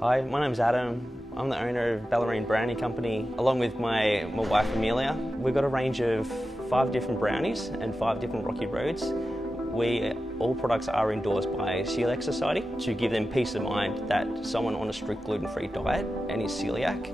Hi, my name's Adam. I'm the owner of Bellarine Brownie Company, along with my, my wife Amelia. We've got a range of five different brownies and five different rocky roads. We, all products are endorsed by Celiac Society to give them peace of mind that someone on a strict gluten-free diet and is celiac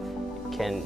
can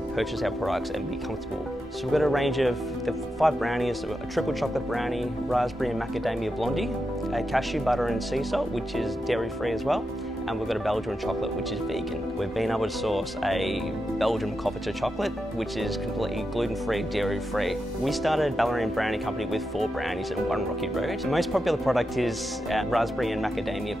purchase our products and be comfortable. So we've got a range of the five brownies, a triple chocolate brownie, raspberry and macadamia blondie, a cashew butter and sea salt, which is dairy free as well, and we've got a Belgian chocolate which is vegan. We've been able to source a Belgian Couverture chocolate which is completely gluten-free, dairy-free. We started Bellarine Brownie Company with four brownies and one Rocky Road. The most popular product is uh, raspberry and macadamia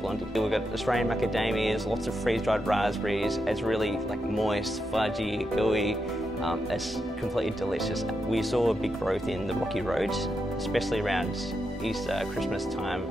blondie. We've got Australian macadamias, lots of freeze-dried raspberries. It's really like moist, fudgy, gooey. Um, it's completely delicious. We saw a big growth in the Rocky Road, especially around Easter, Christmas time.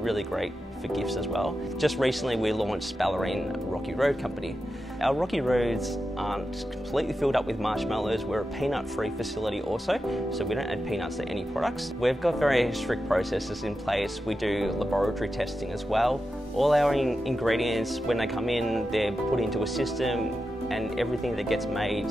Really great for gifts as well. Just recently we launched Bellarine Rocky Road Company. Our Rocky Roads aren't completely filled up with marshmallows. We're a peanut-free facility also, so we don't add peanuts to any products. We've got very strict processes in place. We do laboratory testing as well. All our in ingredients, when they come in, they're put into a system and everything that gets made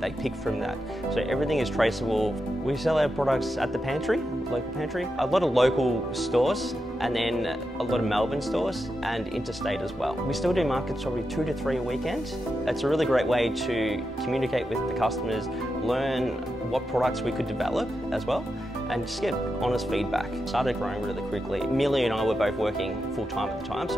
they pick from that. So everything is traceable. We sell our products at the pantry, local pantry, a lot of local stores, and then a lot of Melbourne stores and interstate as well. We still do markets probably two to three a weekend. It's a really great way to communicate with the customers, learn what products we could develop as well, and just get honest feedback. Started growing really quickly. Millie and I were both working full time at the time, so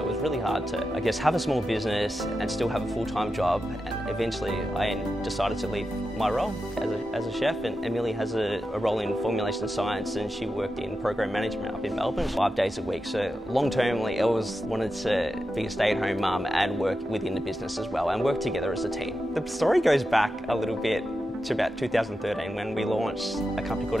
it was really hard to, I guess, have a small business and still have a full time job. And eventually, I decided to leave my role as a, as a chef. And Amelia has a, a role in formulation science, and she worked in program management up in Melbourne five days a week. So long termly, I always wanted to be a stay at home mum and work within the business as well, and work together as a team. The story goes back a little bit to about 2013 when we launched a company called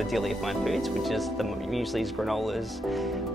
Adelia Fine Foods, which is the mueslis, granolas.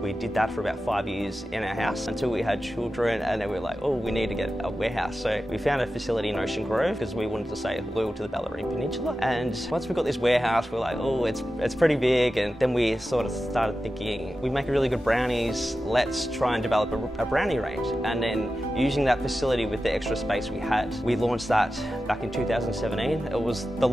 We did that for about five years in our house until we had children and then we were like, oh, we need to get a warehouse. So we found a facility in Ocean Grove because we wanted to stay loyal to the Bellarine Peninsula. And once we got this warehouse, we are like, oh, it's, it's pretty big. And then we sort of started thinking, we make really good brownies, let's try and develop a, a brownie range. And then using that facility with the extra space we had, we launched that back in 2017. It was the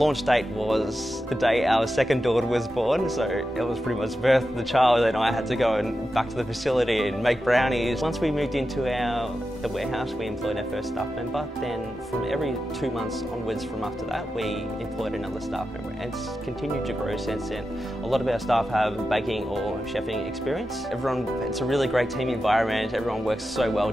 launch date was the day our second daughter was born, so it was pretty much birth of the child and I had to go and back to the facility and make brownies. Once we moved into our the warehouse, we employed our first staff member. Then from every two months onwards from after that, we employed another staff member and it's continued to grow since then. A lot of our staff have baking or chefing experience. Everyone, it's a really great team environment. Everyone works so well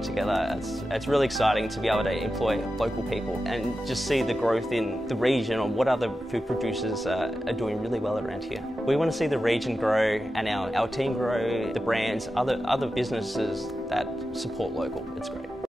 together. It's, it's really exciting to be able to employ local people and just see the growth in the region or what other other food producers uh, are doing really well around here. We want to see the region grow and our, our team grow, the brands, other, other businesses that support local. It's great.